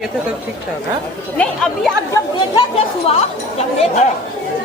ये तो सब ठीक ठाक है नहीं अभी आप जब देखे थे सुबह जब लेकर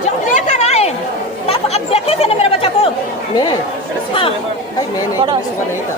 जब लेकर आए तब अब देखे थे ना मेरे बच्चा को मैं हाँ भाई मैं नहीं बड़ा मैं सुबह नहीं था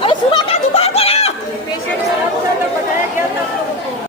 अरे सुबह का दुकान करा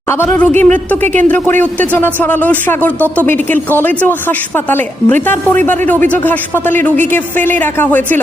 আবারও রোগী মৃত্যুকে কেন্দ্র করে উত্তেজনা ছড়ালো সাগর দত্ত মেডিকেল কলেজ ও হাসপাতালে মৃতার পরিবারের অভিযোগ হাসপাতালে রোগীকে ফেলে রাখা হয়েছিল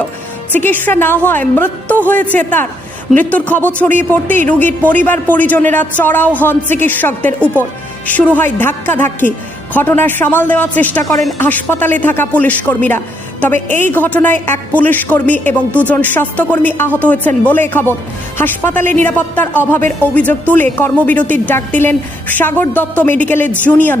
চিকিৎসা না হওয়ায় মৃত্যু হয়েছে তার মৃত্যুর খবর ছড়িয়ে পড়তেই রোগীর পরিবার পরিজনেরা চড়াও হন চিকিৎসকদের উপর। শুরু হয় ধাক্কা ধাক্কি ঘটনার সামাল দেওয়ার চেষ্টা করেন হাসপাতালে থাকা পুলিশ কর্মীরা। তবে এই ঘটনায় এক পুলিশ কর্মী এবং দুজন স্বাস্থ্যকর্মী আহত হয়েছেন বলে খবর। হাসপাতালে নিরাপত্তার অভাবের অভিযোগ তুলে কর্মবিরতির ডাক দিলেন সাগর দত্ত মেডিকেলের জুনিয়র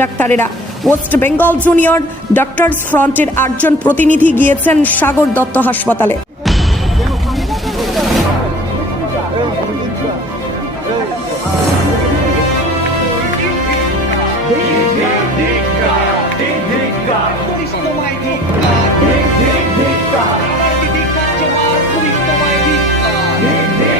ডাক্তারেরা। ওয়েস্ট বেঙ্গল জুনিয়র ডক্টরস ফ্রন্টের আটজন প্রতিনিধি গিয়েছেন সাগর দত্ত হাসপাতালে।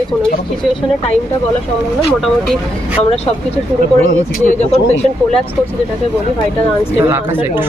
দেখুন ওই সিচুয়েশনের টাইমটা বলা সম্ভব না মোটামুটি আমরা সবকিছু শুরু করে দিয়েছি যে যখন পেশেন্ট কোল্যাপস করছে যেটাকে বলি ভাইটাল আনস্টেবল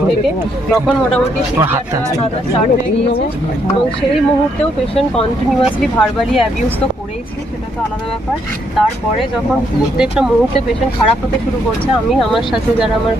থেকে তখন মোটামুটি স্টার্ট হয়ে গিয়েছে। এবং সেই মুহূর্তেও পেশেন্ট কন্টিনিউয়াসলি ভার্বালি অ্যাবিউজ তো করেইছে সেটা তো আলাদা ব্যাপার। তারপরে যখন প্রত্যেকটা মুহূর্তে পেশেন্ট খারাপ হতে শুরু করছে আমি আমার সাথে যারা আমার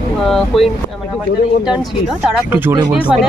কোইন মানে যারা ইন্টার্ন ছিল। তারা প্রত্যেকে মানে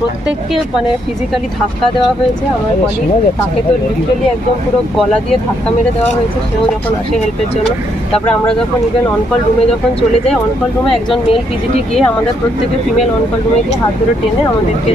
প্রত্যেককে মানে ফিজিক্যালি ধাক্কা দেওয়া হয়েছে। আমার কলিগ তাকে তো লিটারালি একদম পুরো গলা দিয়ে ধাক্কা মেরে দেওয়া হয়েছে। সেও যখন আসে হেল্পের জন্য। তারপরে আমরা যখন ইভেন অনকল রুমে যখন চলে যাই অনকল রুমে একজন মেল পিজিটি গিয়ে আমাদের প্রত্যেকে ফিমেল অনকল রুমে গিয়ে হাত ধরে টেনে আমাদেরকে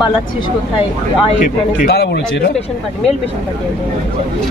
পালাচ্ছিস কোথায়? আয় এটা? Patient party male patient party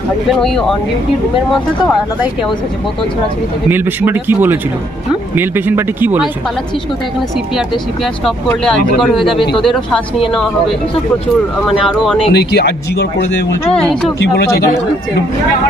আর ইভেন ওই অন ডিউটি রুমের মধ্যে তো আলাদাই কেওয়াজ হয়েছে। বোতল ছোড়াছুড়ি থেকে মেল পেশেন্ট পার্টি কি বলেছিল? হুম? মেল পেশেন্ট পার্টি কি আয়, বলেছে পালাচ্ছিস কোথায়? এখানে সিপিআর তে সিপিআর স্টপ করলে আর্জিকর হয়ে যাবে তোদেরও শ্বাস নিয়ে নেওয়া হবে। এসব প্রচুর মানে আরও অনেক উনি কি আর্জিকর করে দেবে বলছেন হ্যাঁ এইসব কি বলেছে।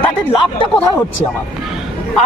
তাতে লাভটা কোথায় হচ্ছে আমার?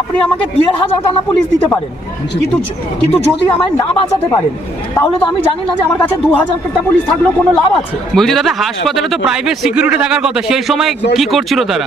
আপনি আমাকে দেড় হাজার টাকা পুলিশ দিতে পারেন। কিন্তু কিন্তু যদি আমায় না বাঁচাতে পারেন তাহলে তো আমি জানি না যে আমার কাছে দু হাজার টাকা পুলিশ থাকলেও কোনো লাভ আছে। বলছি দাদা হাসপাতালে তো প্রাইভেট সিকিউরিটি থাকার কথা সেই সময় কি করছিল তারা?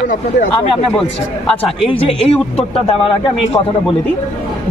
আমি আপনাকে বলছি। আচ্ছা এই যে এই উত্তরটা দেওয়ার আগে আমি এই কথাটা বলে দিই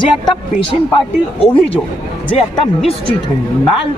যে একটা পেশেন্ট পার্টির অভিযোগ যে একটা মিসট্রিটমেন্ট ম্যাল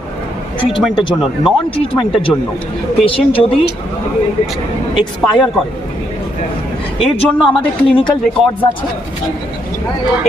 ট্রিটমেন্টের জন্য নন ট্রিটমেন্টের জন্য পেশেন্ট যদি এক্সপায়ার করে এর জন্য আমাদের ক্লিনিক্যাল রেকর্ডস আছে।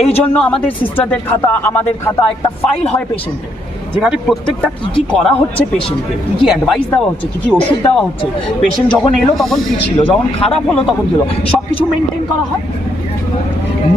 এই জন্য আমাদের সিস্টারদের খাতা, আমাদের খাতা একটা ফাইল হয় পেশেন্টের যেখানে প্রত্যেকটা কী কী করা হচ্ছে পেশেন্টকে কী কী অ্যাডভাইস দেওয়া হচ্ছে, কী কী ওষুধ দেওয়া হচ্ছে। পেশেন্ট যখন এলো তখন কী ছিল, যখন খারাপ হলো তখন ছিল সব কিছু মেনটেন করা হয়।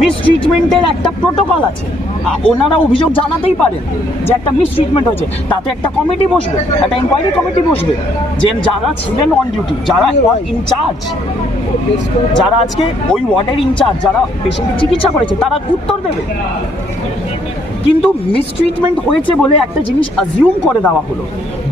মিস ট্রিটমেন্টের একটা প্রোটোকল আছে। ওনারা অভিযোগ জানাতেই পারেন যে একটা মিসট্রিটমেন্ট হয়েছে। তাতে একটা কমিটি বসবে, একটা ইনকোয়ারি কমিটি বসবে যে যারা ছিলেন অন ডিউটি যারা ইনচার্জ যারা আজকে ওই ওয়ার্ডের ইনচার্জ যারা পেশেন্টের চিকিৎসা করেছে, তারা উত্তর দেবে। কিন্তু মিসট্রিটমেন্ট হয়েছে বলে একটা জিনিস অ্যাজিউম করে দেওয়া হলো।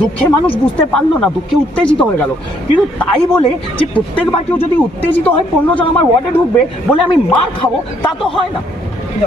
দুঃখে মানুষ বুঝতে পারল না, দুঃখে উত্তেজিত হয়ে গেল। কিন্তু তাই বলে যে প্রত্যেকবার কেউ যদি উত্তেজিত হয়, পনেরো জন আমার ওয়ার্ডে ঢুকবে বলে আমি মার খাব, তা তো হয় না।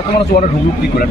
এত মানুষ ওয়ার্ডে ঢুকলো কি করে?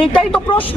এইটাই তো প্রশ্ন।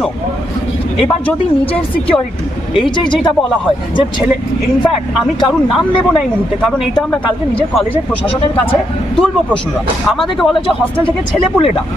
এবার যদি নিজের সিকিউরিটি এই যে যেটা বলা হয় যে ছেলে ইনফ্যাক্ট আমি কারোর নাম নেব না এই মুহূর্তে কারণ এটা আমরা কালকে নিজের কলেজের প্রশাসনের কাছে তুলবো প্রশ্নটা। আমাদেরকে বলে যে হস্টেল থেকে ছেলে পুলে ডাক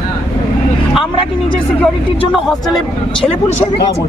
আমরা কি নিজের সিকিউরিটির জন্য হস্টেলে ছেলে পুলিশ হয়ে গেছি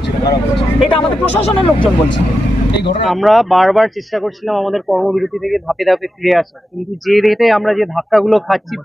এটা আমাদের প্রশাসনের লোকজন বলছে। আমরা বারবার চেষ্টা করছিলাম আমাদের কর্মবিরতি থেকে ধাপে ধাপে ফিরে আসা কিন্তু যে রেটে আমরা যে ধাক্কাগুলো খাচ্ছি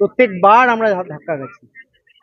প্রত্যেকবার আমরা ধাক্কা খাচ্ছি।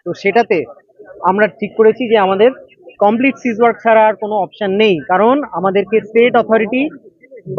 তো সেটাতে আমরা ঠিক করেছি যে আমাদের কমপ্লিট সিজ ওয়ার্ক ছাড়া আর কোনো অপশান নেই। কারণ আমাদেরকে স্টেট অথরিটি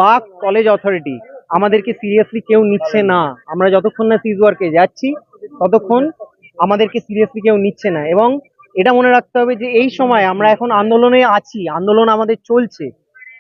বা কলেজ অথরিটি আমাদেরকে সিরিয়াসলি কেউ নিচ্ছে না। আমরা যতক্ষণ না সিজ ওয়ার্কে যাচ্ছি, ততক্ষণ আমাদেরকে সিরিয়াসলি কেউ নিচ্ছে না। এবং এটা মনে রাখতে হবে যে এই সময় আমরা এখন আন্দোলনে আছি, আন্দোলন আমাদের চলছে।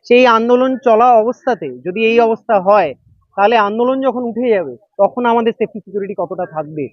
সেই আন্দোলন চলা অবস্থাতে যদি এই অবস্থা হয়, তাহলে আন্দোলন যখন উঠে যাবে তখন আমাদের সেফটি সিকিউরিটি কতটা থাকবে?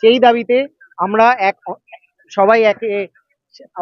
সেই দাবিতে আমরা এক সবাই একে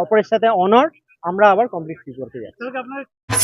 অপরের সাথে অনর আমরা আবার কমপ্লিট ফিল করতে যাচ্ছি।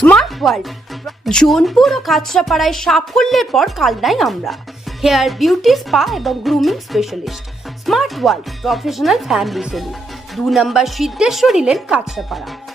স্মার্ট ওয়ার্ল্ড জোনপুর ও কাঁচরাপাড়ায় সাফল্যের পর কালনাই আমরা। হেয়ার বিউটি স্পা এবং grooming specialist smart world professional family salon দু নম্বর সিদ্ধেশ্বরী লেন কাঁচরাপাড়া।